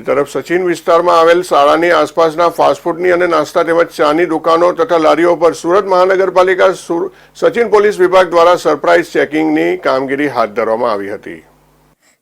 બીજી તરફ સચિન વિસ્તારમાં આવેલ શાળાની આસપાસના ફાસ્ટફૂડની અને નાસ્તા તેમજ ચાની દુકાનો તથા લારીઓ પર સુરત મહાનગરપાલિકા સચિન પોલીસ વિભાગ દ્વારા સરપ્રાઇઝ ચેકિંગની કામગીરી હાથ ધરવામાં આવી હતી.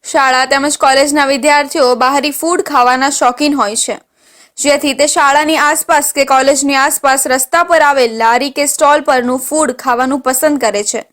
શાળા તેમજ કોલેજના વિદ્યાર્થીઓ બહારી ફૂડ ખાવાના શોખીન હોય છે. જેથી તે શાળાની આસપાસ કે કોલેજની આસપાસ રસ્તા પર આવેલ લારી કે સ્ટોલ પરનું ફૂડ ખાવાનું પસંદ કરે છે.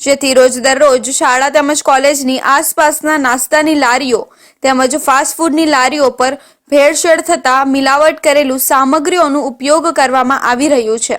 જેથી રોજ દરરોજ શાળા તેમજ કોલેજની આસપાસના નાસ્તાની લારીઓ તેમજ ફાસ્ટ ફૂડની લારીઓ પર ભેળસેળ થતા મિલાવટ કરેલું સામગ્રીઓનો ઉપયોગ કરવામાં આવી રહ્યું છે.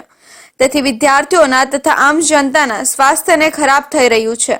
તેથી વિદ્યાર્થીઓના તથા આમ જનતાના સ્વાસ્થ્યને ખરાબ થઈ રહ્યું છે.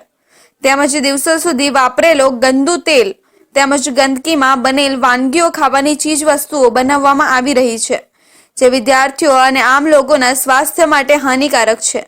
તેમજ દિવસો સુધી વાપરેલો ગંદુ તેલ તેમજ ગંદકીમાં બનેલ વાનગીઓ ખાવાની ચીજ વસ્તુઓ બનાવવામાં આવી રહી છે, જે વિદ્યાર્થીઓ અને આમ લોકોના સ્વાસ્થ્ય માટે હાનિકારક છે.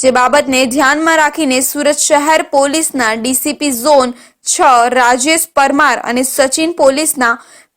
જે બાબતને ધ્યાનમાં રાખીને સુરત શહેર પોલીસના ડીસીપી ઝોન છ, રાજેશ પરમાર અને સચિન પોલીસના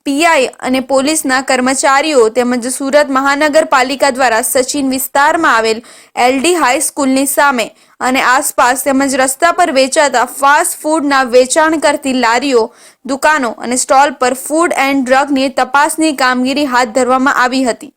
પીઆઈ અને પોલીસના કર્મચારીઓ તેમજ સુરત મહાનગરપાલિકા દ્વારા સચિન વિસ્તારમાં આવેલ એલડી હાઈસ્કૂલની સામે અને આસપાસ તેમજ રસ્તા પર વેચાતા ફાસ્ટ ફૂડના વેચાણ કરતી લારીઓ, દુકાનો અને સ્ટોલ પર ફૂડ એન્ડ ડ્રગની તપાસની કામગીરી હાથ ધરવામાં આવી હતી.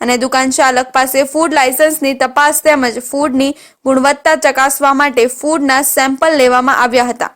અને દુકાન ચાલક પાસે ફૂડ લાયસન્સની તપાસ તેમજ ફૂડની ગુણવત્તા ચકાસવા માટે ફૂડના સેમ્પલ લેવામાં આવ્યા હતા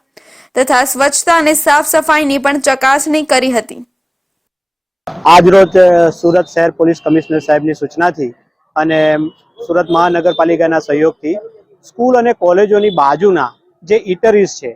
તથા સ્વચ્છતા અને સાફ સફાઈની પણ ચકાસણી કરી હતી. આજરોજ સુરત શહેર પોલીસ કમિશનર સાહેબની સૂચનાથી અને સુરત મહાનગરપાલિકાના સહયોગથી સ્કૂલ અને કોલેજોની બાજુના જે ઇટરીઝ છે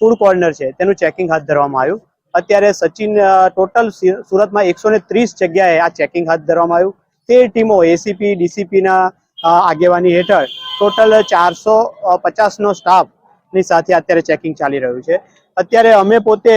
ફૂડ કોર્નર છે, તેનું ચેકિંગ હાથ ધરવામાં આવ્યું. અત્યારે સચિન ટોટલ સુરતમાં એકસો ને ત્રીસ જગ્યાએ આ ચેકિંગ હાથ ધરવામાં આવ્યું. તેર ટીમો એસીપી ડીસીપીના આગેવાની હેઠળ. ટોટલ ચારસો પચાસનો સ્ટાફની સાથે અત્યારે ચેકિંગ ચાલી રહ્યું છે. અત્યારે અમે પોતે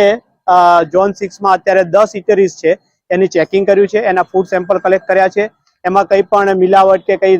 ઝોન સિક્સમાં અત્યારે દસ ઇટરીઝ છે, એની ચેકિંગ કર્યું છે, એના ફૂડ સેમ્પલ કલેક્ટ કર્યા છે. એમાં કંઈ પણ મિલાવટ કે કંઈ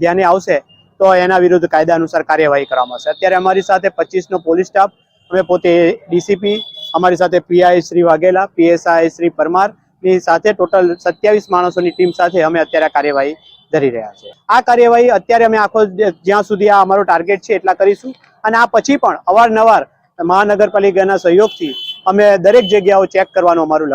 ધ્યાને આવશે, તો એના વિરુદ્ધ કાયદા અનુસાર કાર્યવાહી કરવામાં આવશે. અત્યારે અમારી સાથે પચીસનો પોલીસ સ્ટાફ અમે પોતે ડીસીપી અમારી સાથે પીઆઈ શ્રી વાઘેલા પીએસઆઈ શ્રી પરમાર ની સાથે ટોટલ સત્યાવીસ માણસોની ટીમ સાથે અમે અત્યારે કાર્યવાહી ધરી રહ્યા છે આ કાર્યવાહી અત્યારે અમે આખો જ્યાં સુધી આ અમારો ટાર્ગેટ છે એટલા કરીશું. અને આ પછી પણ અવારનવાર મહાનગરપાલિકાના સહયોગથી અમે દરેક જગ્યાઓ ચેક કરવાનું અમારું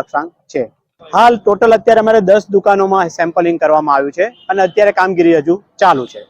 લક્ષ્યાંક છે. હાલ ટોટલ અત્યારે અમારે દસ દુકાનોમાં સેમ્પલિંગ કરવામાં આવ્યું છે અને અત્યારે કામગીરી હજુ ચાલુ છે.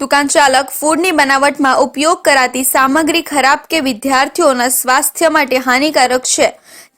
દુકાન ચાલક ફૂડની બનાવટમાં ઉપયોગ કરાતી સામગ્રી ખરાબ કે વિદ્યાર્થીઓના સ્વાસ્થ્ય માટે હાનિકારક છે.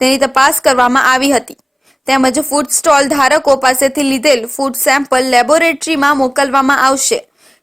તેની તપાસ કરવામાં આવી હતી. તેમજ ફૂડ સ્ટોલ ધારકો પાસેથી લીધેલ ફૂડ સેમ્પલ લેબોરેટરીમાં મોકલવામાં આવશે.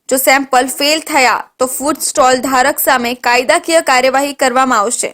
જો સેમ્પલ ફેલ થયા, તો ફૂડ સ્ટોલ ધારક સામે કાયદાકીય કાર્યવાહી કરવામાં આવશે.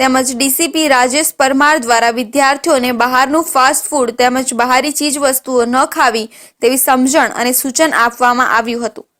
તેમજ ડીસીપી રાજેશ પરમાર દ્વારા વિદ્યાર્થીઓને બહારનું ફાસ્ટ ફૂડ તેમજ બહારી ચીજ વસ્તુઓ ન ખાવી તેવી સમજણ અને સૂચન આપવામાં આવ્યું હતું.